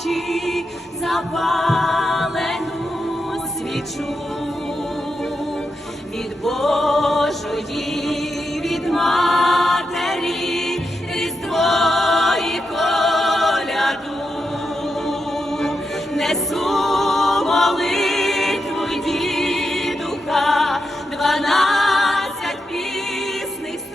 очі запалену свічу від Божої, від матері, різдво і коляду несу.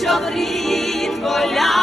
що в рід поля.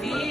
David.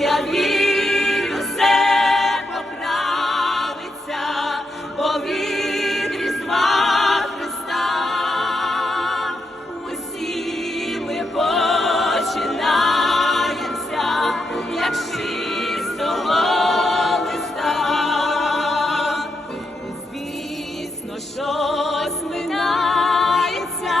щось минається,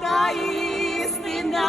та істина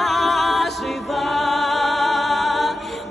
жива,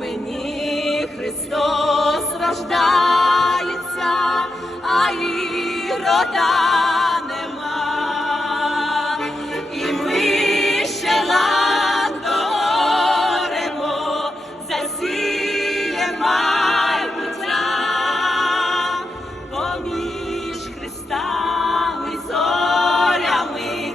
мені Христос рождається, а і рода.